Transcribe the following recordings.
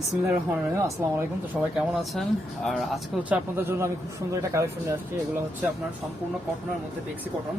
বিসমিল্লাহির রহমানির রহিম, আসসালামু আলাইকুম। তো সবাই কেমন আছেন? আর আজকে হচ্ছে আপনাদের জন্য আমি খুব সুন্দর একটা কালেকশন নিয়ে আসছি। এগুলো হচ্ছে আপনার সম্পূর্ণ কটনের মধ্যে বেক্সি কটন।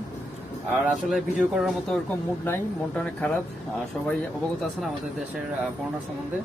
আর আসলে ভিডিও করার মতো ওরকম মুড নাই, মনটা অনেক খারাপ। আর সবাই অবগত আছেন আমাদের দেশের বন্যা সম্বন্ধে।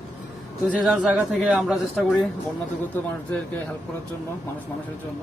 তো যে যার জায়গা থেকে আমরা চেষ্টা করি বন্যা দুর্গত মানুষদেরকে হেল্প করার জন্য, মানুষ মানুষের জন্য।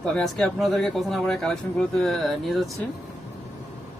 তো আমি আজকে আপনাদেরকে কথা না বলে কালেকশনগুলোতে নিয়ে যাচ্ছি।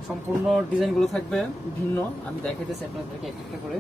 সম্পূর্ণ ডিজাইনগুলো থাকবে ভিন্ন। আমি দেখাইতেছি আপনাদেরকে এক একটা করে।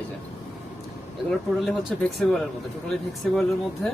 এই যে। এগুলো টোটালি হচ্ছে ফ্লেক্সিবলের মধ্যে টোটালি ফ্লেক্সিবলের মধ্যে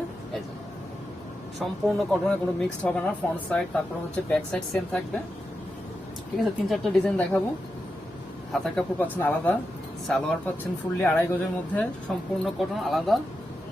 সম্পূর্ণ কটনে কোনো মিক্সড হবে না ফ্রন্ট সাইড তারপর হচ্ছে ব্যাক সাইড সেম থাকবে। ঠিক আছে তিন চারটা ডিজাইন দেখাবো। হাতার কাপড় পাচ্ছেন আলাদা সালোয়ার পাচ্ছেন ফুললি আড়াই গজের মধ্যে সম্পূর্ণ কটন আলাদা।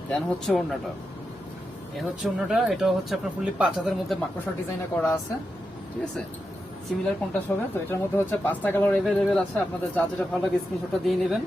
দেন হচ্ছে ওড়নাটা। এ হচ্ছে অন্যটা এটা হচ্ছে আপনার ফুললি পাঁচ হাতের মধ্যে মাকড়সা ডিজাইনে করা আছে। ঠিক আছে? সিমিলার কন্ট্রাস্ট হবে তো এটার মধ্যে হচ্ছে পাঁচটা কালার অ্যাভেলেবেল আছে আপনাদের যা যেটা ভালো লাগে স্ক্রিনশটটা দিয়ে নেবেন।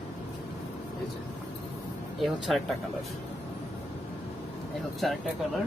এ হচ্ছে আরেকটা কালার এ হচ্ছে আরেকটা কালার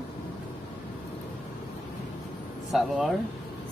সালোয়ার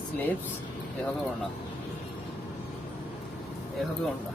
স্লিভস এভাবে ওড়না। এভাবে ওড়না।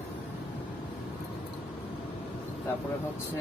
তারপরে হচ্ছে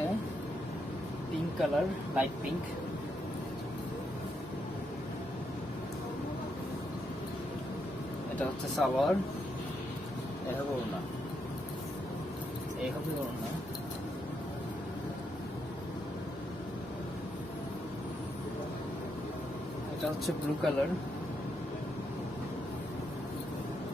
পিঙ্ক কালার লাইট পিঙ্ক এটা হচ্ছে সালোয়ার। এভাবে ওড়না। এইভাবে ওড়না। এটা হচ্ছে ব্লু কালার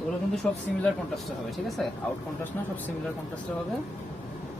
এগুলো কিন্তু সব সিমিলার কন্ট্রাস্টে হবে, ঠিক আছে? আউট কন্ট্রাস্ট না, সব সিমিলার কন্ট্রাস্টে হবে।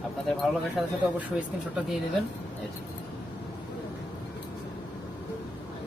আপনাদের ভালো লাগার সাথে সাথে অবশ্যই স্ক্রিনশটটা দিয়ে নেবেন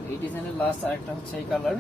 এই ডিজাইনের লাস্ট আরেকটা হচ্ছে এই কালার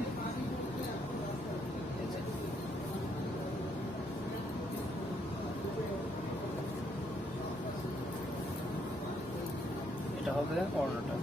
এটা হবে অর্ডারটা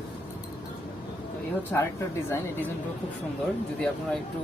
এই হচ্ছে আরেকটা ডিজাইন এই ডিজাইনটা খুব সুন্দর। যদি আপনারা একটু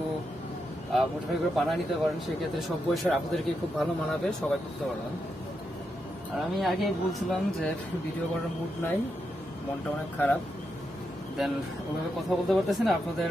মোটিফাই করে বানিয়ে নিতে পারেন, সেক্ষেত্রে সব বয়সের আপনাদেরকে খুব ভালো মানাবে, সবাই করতে পারবেন। আর আমি আগে বলছিলাম যে ভিডিও করার মুড নাই, মনটা অনেক খারাপ। দেন ওভাবে কথা বলতে পারতেছি না, আপনাদের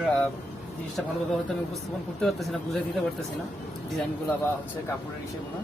জিনিসটা ভালোভাবে হয়তো আমি উপস্থাপন করতে পারতেছি না বুঝে দিতে পারতেছি না। ডিজাইনগুলো বা হচ্ছে কাপড়ের ইসেগুলো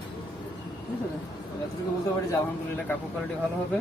ঠিক আছে? এতটুকু বলতে পারি যে, আলহামদুলিল্লাহ, কাপড় কোয়ালিটি ভালো হবে।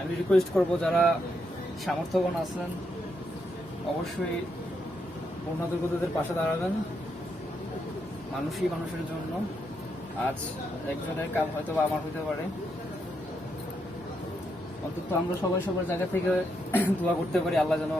আমি রিকোয়েস্ট করব যারা সামর্থ্যবান আছেন, অবশ্যই বন্যা দুর্গতদের পাশে দাঁড়াবেন, মানুষই মানুষের জন্য। আজ একজনের কাল হয়তো বা আমার হতে পারে। অন্তত আমরা সবাই সবার জায়গা থেকে দোয়া করতে পারি, আল্লাহ যেন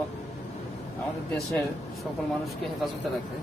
আমাদের দেশের সকল মানুষকে হেফাজতে রাখে।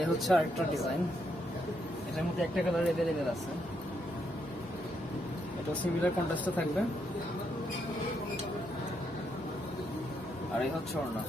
এ হচ্ছে আরেকটা ডিজাইন এটার মধ্যে একটা কালার অ্যাভেলেবেল আছে। এটা সিমিলার কন্ট্রাস্টে থাকবে। আর এই হচ্ছে ওড়না।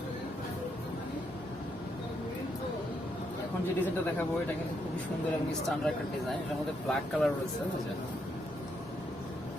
এখন যে ডিজাইনটা দেখাবো, এটা কিন্তু খুবই সুন্দর এবং স্ট্যান্ডার্ড একটা ডিজাইন এটার মধ্যে ব্ল্যাক কালার রয়েছে বুঝলেন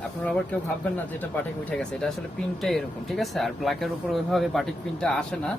আপনারা আবার কেউ ভাববেন না যে এটা বাটিক উঠে গেছে। এটা আসলে প্রিন্টটা এরকম, ঠিক আছে? আর ব্ল্যাকের উপর ওইভাবে বাটিক প্রিন্টটা আসে না।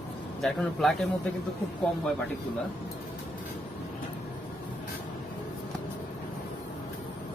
যার কারণে ব্ল্যাকের মধ্যে কিন্তু খুব কম হয় বাটিকগুলো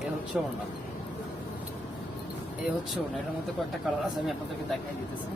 এ হচ্ছে ওড়না। এই হচ্ছে ওড়না, এটার মধ্যে কয়েকটা কালার আছে, আমি আপনাদেরকে দেখাই দিতেছি।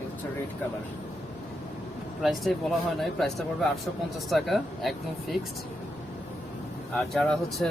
এই হচ্ছে রেড কালার প্রাইসটাই বলা হয় নাই প্রাইসটা পড়বে আটশো পঞ্চাশ টাকা, একদম ফিক্সড আর যারা হচ্ছে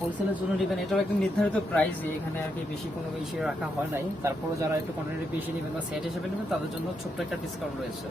হোলসেলের জন্য নেবেন, এটাও একদম নির্ধারিত প্রাইস এখানে আর কি বেশি কোনো বেশি রাখা হয় নাই। তারপরে যারা একটু কোয়ান্টিটি বেশি নেবেন বা সেট হিসেবে নেবেন, তাদের জন্য ছোট্ট একটা ডিসকাউন্ট রয়েছে।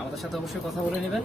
আমাদের সাথে অবশ্যই কথা বলে নেবেন।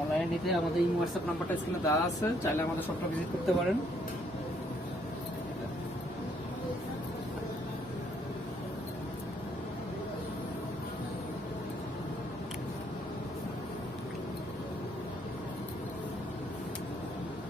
অনলাইনে নিতে আমাদের এই হোয়াটসঅ্যাপ নাম্বারটা স্ক্রিনে দেওয়া আছে। চাইলে আমাদের শপটা ভিজিট করতে পারেন।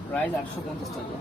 প্রাইস আটশো পঞ্চাশ টাকা।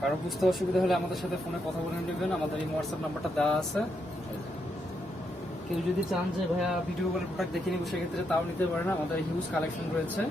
কারও বুঝতে অসুবিধা হলে আমাদের সাথে ফোনে কথা বলে নেবেন। আমাদের এই হোয়াটসঅ্যাপ নাম্বারটা দেওয়া আছে। কেউ যদি চান যে ভাইয়া ভিডিও কলে প্রোডাক্ট দেখে নিব, সেক্ষেত্রে তাও নিতে পারেন। আমাদের হিউজ কালেকশন রয়েছে।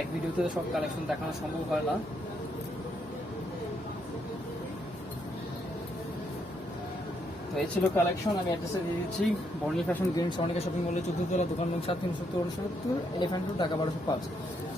এক ভিডিওতে সব কালেকশন দেখানো সম্ভব হয় না। তো এই ছিল কালেকশন আমি অ্যাড্রেসে দিয়ে দিচ্ছি। বর্ণি ফ্যাশন গ্রিন সনিকা শপিং মলে চতুর্থতলা দোকান নং সাত, তিনশো চৌষট্টি এলিফ্যান্ট রোড ঢাকা বারোশো পাঁচ।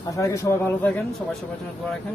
আশা রাখি সবাই ভালো থাকেন, সবাই সবার জন্য দোয়া রাখেন।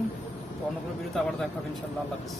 তো অন্য কোনো ভিডিওতে আবার দেখা হবে ইনশাল্লাহ আল্লাহ হাফিজ।